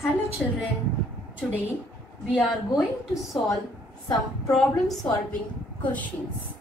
Hello children, today we are going to solve some problem solving questions.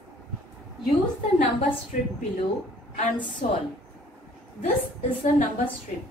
Use the number strip below and solve. This is the number strip.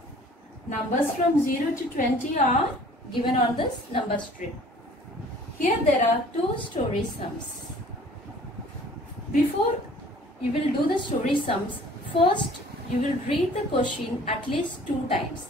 Numbers from 0 to 20 are given on this number strip. Here there are two story sums. Before you will do the story sums, first you will read the question at least two times.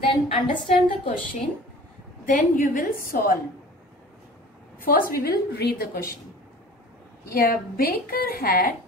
Then understand the question. Then you will solve. First we will read the question. A baker had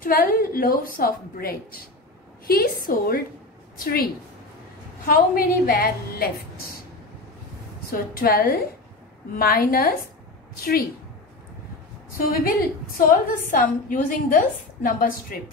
12 loaves of bread. He sold 3. How many were left? So 12 minus 3. So we will solve the sum using this number strip.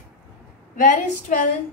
Where is 12?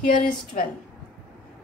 Here is 12.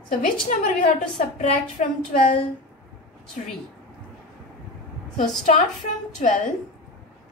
So which number we have to subtract from 12? 3. So start from 12.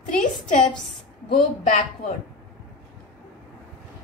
3 steps go backward.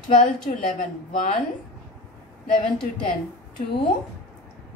12 to 11, 1. 11 to 10, 2.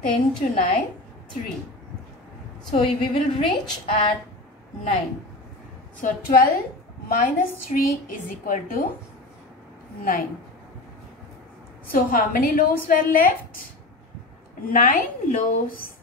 10 to 9, 3. So we will reach at 9. So 12 minus 3 is equal to 9. So how many loaves were left? 9 loaves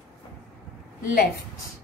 left.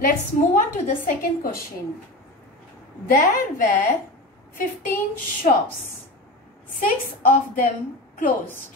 Let's move on to the second question. There were 15 shops. 6 of them closed.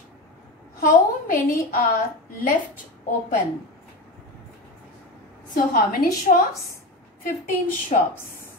How many are left open? So how many shops? 15 shops.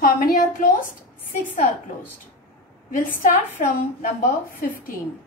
How many are closed? 6 are closed. We'll start from number 15.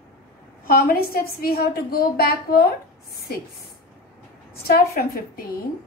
How many steps we have to go backward? 6. Start from 15.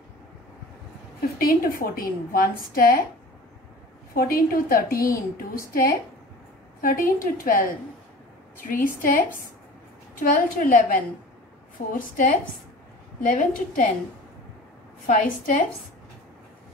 15 to 14, 1 step. 14 to 13, 2 step. 13 to 12, 3 steps. 12 to 11, 4 steps. 11 to 10, 5 steps.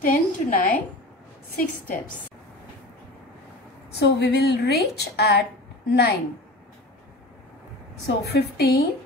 10 to 9, 6 steps. So we will reach at 9. So 15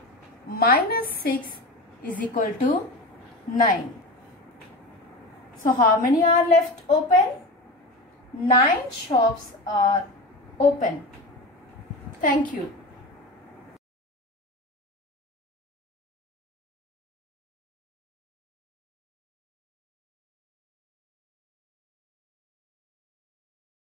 minus 6 is equal to 9. So how many are left open? 9 shops are open. Thank you.